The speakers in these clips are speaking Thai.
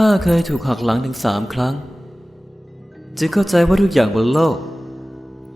ข้าเคยถูกหักหลังถึงสามครั้ง จึงเข้าใจว่าทุกอย่างบนโลก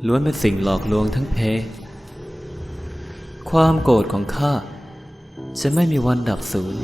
ล้วนเป็นสิ่งหลอกลวงทั้งเพ ความโกรธของข้าจะไม่มีวันดับสูญ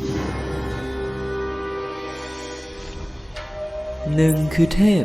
หนึ่งคือเทพ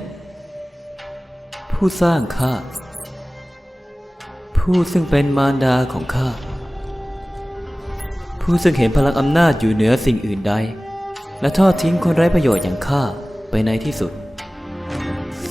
ผู้สร้างข้า ผู้ซึ่งเป็นมารดาของข้า ผู้ซึ่งเห็นพลังอำนาจอยู่เหนือสิ่งอื่นใด และทอดทิ้งคนไร้ประโยชน์อย่างข้าไปในที่สุด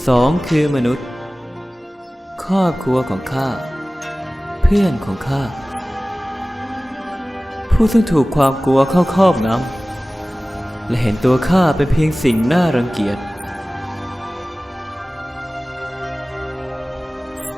สองคือมนุษย์ ครอบครัวของข้า เพื่อนของข้า ผู้ซึ่งถูกความกลัวเข้าครอบงำและเห็นตัวข้าเป็นเพียงสิ่งน่ารังเกียจ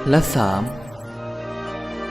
และสาม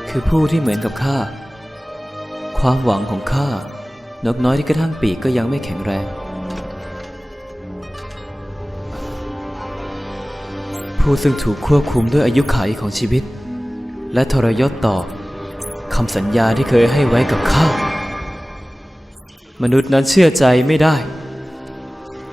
คือผู้ที่เหมือนกับข้า ความหวังของข้า นกน้อยที่กระทั่งปีกก็ยังไม่แข็งแรง ผู้ซึ่งถูกควบคุมด้วยอายุขัยของชีวิต และทรยศต่อคำสัญญาที่เคยให้ไว้กับข้ามนุษย์นั้นเชื่อใจไม่ได้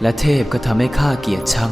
และเทพก็ทำให้ข้าเกลียดชัง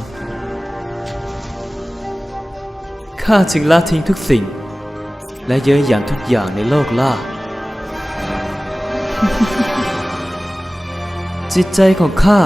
ข้าจึงละทิ้งทุกสิ่ง และเย้ยหยันทุกอย่างในโลกล่า จิตใจของข้า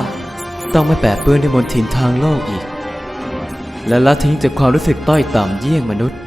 ต้องไม่แปดเปื้อนด้วยมนทินทางโลกอีก และละทิ้งจากความรู้สึกต้อยต่ำเยี่ยงมนุษย์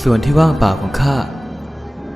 ส่วนที่ว่างเปล่าของข้า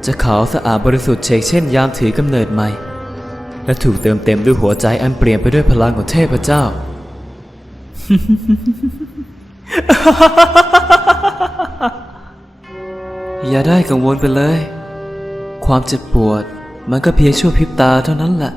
จะขาวสะอาดบริสุทธิ์เชกเช่นยามถือกำเนิดใหม่ และถูกเติมเต็มด้วยหัวใจอันเปลี่ยนไปด้วยพลังของเทพเจ้า อย่าได้กังวลไปเลย ความเจ็บปวดมันก็เพียงชั่วพริบตาเท่านั้นแหละ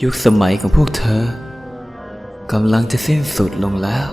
ยุคสมัยของพวกเธอกำลังจะสิ้นสุดลงแล้ว